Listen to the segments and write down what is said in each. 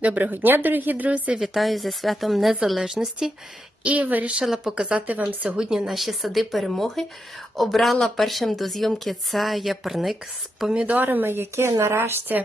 Доброго дня, дорогі друзі! Вітаю зі святом Незалежності і вирішила показати вам сьогодні наші сади перемоги. Обрала першим до зйомки це є парник з помідорами, які нарешті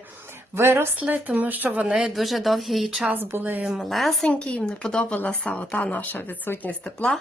виросли, тому що вони дуже довгий час були малесенькі, їм не подобалася ота наша відсутність тепла.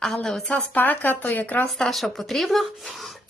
Але оця спека то якраз те, що потрібно.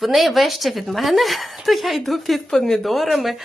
Вони вище від мене, то я йду під помідорами.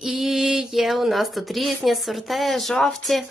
І є у нас тут різні сорти, жовті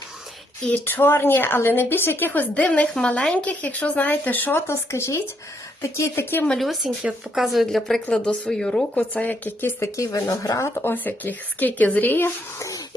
і чорні, але найбільш якихось дивних маленьких. Якщо знаєте, що, то скажіть. Такі такі малюсінькі, от показую для прикладу свою руку. Це як якийсь такий виноград, ось яких скільки зріє.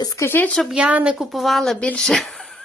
Скажіть, щоб я не купувала більше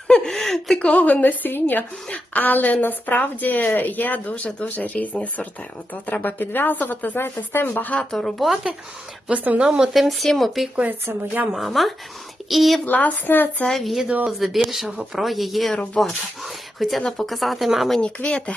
такого насіння. Але насправді є дуже-дуже різні сорти. От, треба підв'язувати, знаєте, з тим багато роботи. В основному тим всім опікується моя мама. І, власне, це відео здебільшого про її роботу. Хотіла показати мамині квіти.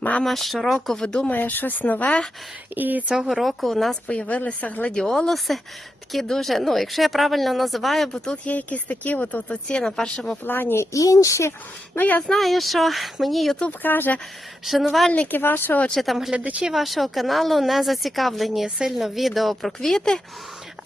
Мама щороку видумає щось нове, і цього року у нас з'явилися гладіолуси. Такі дуже, ну, якщо я правильно називаю, бо тут є якісь такі, от, от оці на першому плані інші. Ну, я знаю, що мені Ютуб каже, шанувальники вашого чи там глядачі вашого каналу не зацікавлені сильно відео про квіти.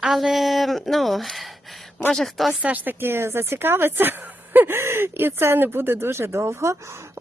Але, ну, може хтось все ж таки зацікавиться. І це не буде дуже довго.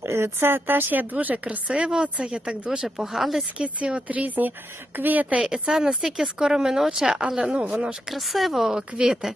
Е, Це теж є дуже красиво, це є так дуже по-галицьки ці от різні квіти. І це настільки скоро минуче, але ну воно ж красиво квіти.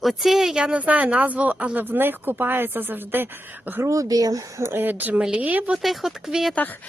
Оці я не знаю назву, але в них купаються завжди грубі е, джмелі в тих от квітах.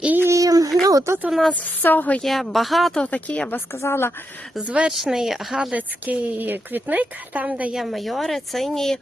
І ну, тут у нас всього є багато, такий, я би сказала, звичний галицький квітник, там, де є майори, цинії.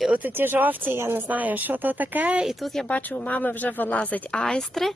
І от ті жовті, я не знаю, що то таке. І тут я бачу, у мами вже вилазить айстри.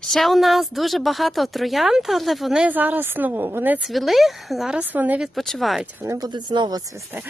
Ще у нас дуже багато троянд, але вони зараз ну, вони цвіли, зараз вони відпочивають, вони будуть знову цвісти.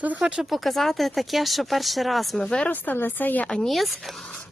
Тут хочу показати таке, що перший раз ми виростили, це є аніс.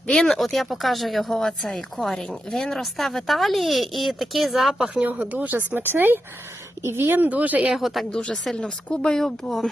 Він, от я покажу його цей корінь. Він росте в Італії і такий запах в нього дуже смачний. І він дуже, я його так дуже сильно вскубаю, бо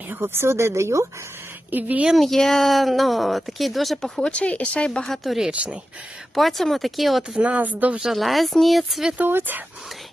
я його всюди даю. І він є ну, такий дуже пахучий і ще й багаторічний. Потім такі от в нас довжелезні цвітуть.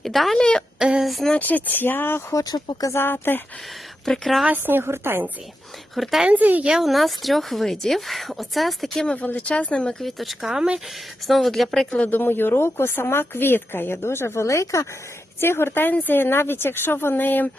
І далі, е, значить, я хочу показати прекрасні гортензії. Гортензії є у нас трьох видів. Оце з такими величезними квіточками. Знову для прикладу мою руку, сама квітка є дуже велика. Ці гортензії, навіть якщо вони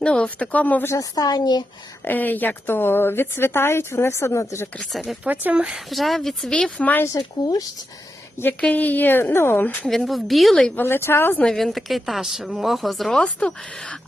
ну, в такому вже стані, е, як то відцвітають, вони все одно дуже красиві. Потім вже відцвів майже кущ, який ну, він був білий, величезний, він такий теж мого зросту.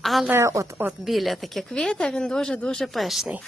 Але от от біля такі квіти він дуже-дуже пишний.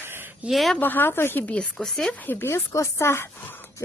Є багато гібіскусів. Гібіскус це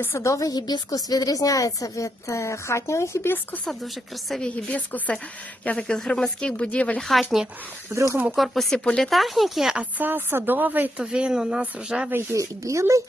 Садовий гібіскус відрізняється від е, хатнього гібіскуса. Дуже красиві гібіскуси. Я так з громадських будівель хатні в другому корпусі політехніки, а це садовий, то він у нас рожевий і білий.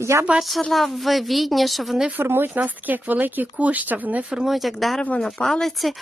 Я бачила в відні, що вони формують у нас такі як великі куща, вони формують як дерево на палиці.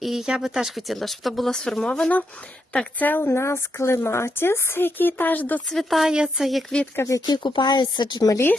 І я би теж хотіла, щоб то було сформовано. Так, це у нас клематіс, який теж доцвітає. Це є квітка, в якій купаються джмелі.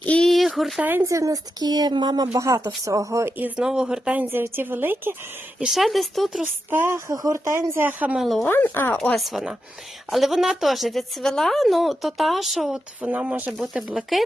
І гортензії в нас такі, мама, багато всього. І знову гортензії ті великі. І ще десь тут росте гортензія хамелеон. А, ось вона. Але вона теж відцвіла, ну то та, що от вона може бути блакитна,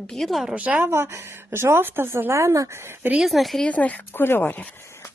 біла, рожева, жовта, зелена, різних різних кольорів.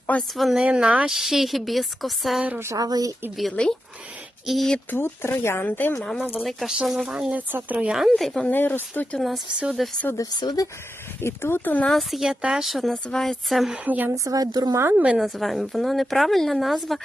Ось вони наші гібіскуси, рожевий і білий. І тут троянди. Мама велика шанувальниця троянди. Вони ростуть у нас всюди, всюди, всюди. І тут у нас є те, що називається, я називаю дурман, ми називаємо. Воно неправильна назва.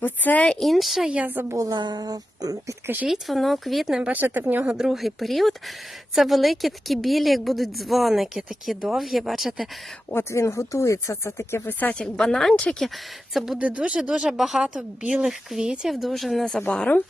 Бо це інше, я забула. Підкажіть, воно квітне, бачите, в нього другий період. Це великі такі білі, як будуть дзвоники, такі довгі. Бачите, от він готується. Це такі висять, як бананчики. Це буде дуже-дуже багато білих квітів, дуже незабаром.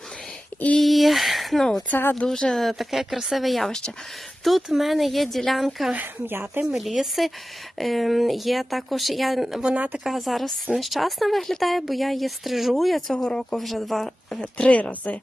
І ну, це дуже таке красиве явище. Тут в мене є ділянка м'яти, меліси. Ем, є також, я, вона така зараз нещасна виглядає, бо я її стрижу. Я цього року вже два, е, три рази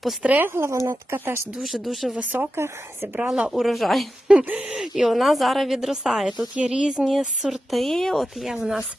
постригла. Вона така теж дуже-дуже висока, зібрала урожай. І вона зараз відростає. Тут є різні сорти. От є у нас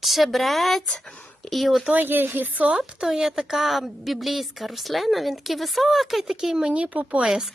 чебрець. І ото є гісоп, то є така біблійська рослина, він такий високий, такий мені по пояс.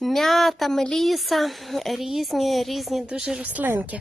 М'ята, меліса, різні, різні дуже рослинки.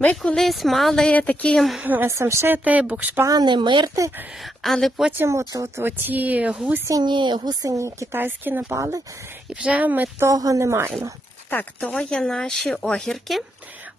Ми колись мали такі м, самшити, букшпани, мирти, але потім от, от, гусені, гусені китайські напали, і вже ми того не маємо. Так, то є наші огірки.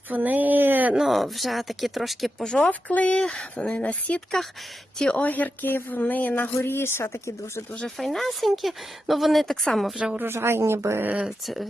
Вони ну, вже такі трошки пожовкли, вони на сітках. Ті огірки, вони на горі ще такі дуже-дуже файнесенькі. Ну, вони так само вже урожай, ніби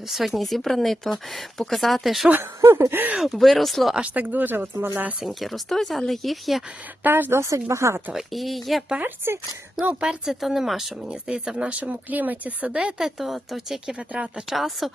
сьогодні зібраний, то показати, що виросло аж так дуже от малесенькі ростуть, але їх є теж досить багато. І є перці. Ну, перці то нема, що мені здається, в нашому кліматі садити, то, то тільки витрата часу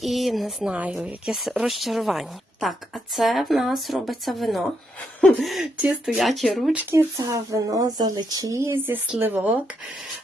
і не знаю, якесь розчарування. Так, а це в нас робиться вино. Ті стоячі ручки, це вино з зі сливок.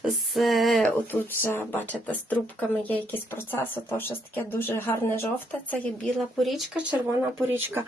З е, отут вже, бачите, з трубками є якийсь процес, то щось таке дуже гарне жовте. Це є біла порічка, червона порічка,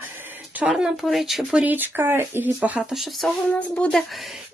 чорна поріч- порічка, і багато що всього в нас буде.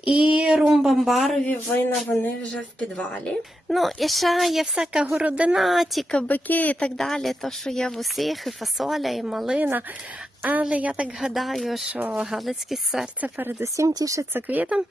І румбамбарові вина, вони вже в підвалі. Ну, і ще є всяка городина, ті кабаки і так далі, то, що є в усіх, і фасоля, і малина. Але я так гадаю, що галицьке серце передусім тішиться квітом,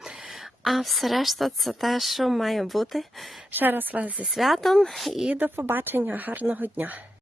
а все решта це те, що має бути. Ще раз вас зі святом і до побачення, гарного дня!